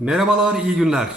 Merhabalar, iyi günler.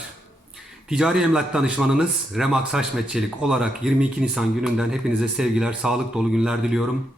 Ticari emlak danışmanınız Remax Haşmet Çelik olarak 22 Nisan gününden hepinize sevgiler, sağlık dolu günler diliyorum.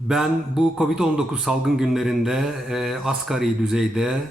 Ben bu Covid-19 salgın günlerinde e, asgari düzeyde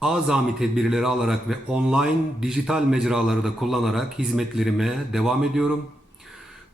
azami tedbirleri alarak ve online dijital mecraları da kullanarak hizmetlerime devam ediyorum.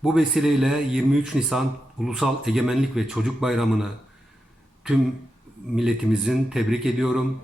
Bu vesileyle 23 Nisan Ulusal Egemenlik ve Çocuk Bayramı'nı tüm milletimizin tebrik ediyorum.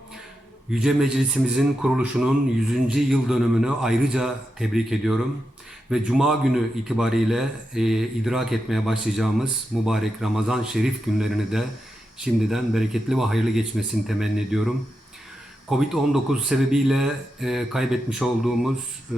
Yüce Meclisimizin kuruluşunun 100. yıl dönümünü ayrıca tebrik ediyorum. Ve Cuma günü itibariyle e, idrak etmeye başlayacağımız mübarek Ramazan Şerif günlerini de şimdiden bereketli ve hayırlı geçmesini temenni ediyorum. Covid-19 sebebiyle e, kaybetmiş olduğumuz, e,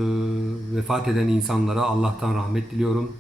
vefat eden insanlara Allah'tan rahmet diliyorum.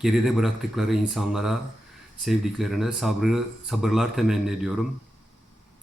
Geride bıraktıkları insanlara, sevdiklerine sabrı, sabırlar temenni ediyorum.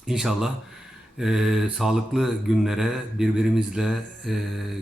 İnşallah e, sağlıklı günlere birbirimizle e,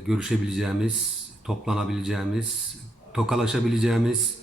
görüşebileceğimiz, toplanabileceğimiz, tokalaşabileceğimiz,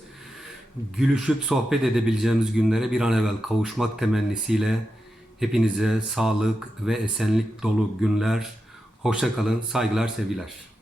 gülüşüp sohbet edebileceğimiz günlere bir an evvel kavuşmak temennisiyle hepinize sağlık ve esenlik dolu günler. Hoşça kalın, saygılar, sevgiler.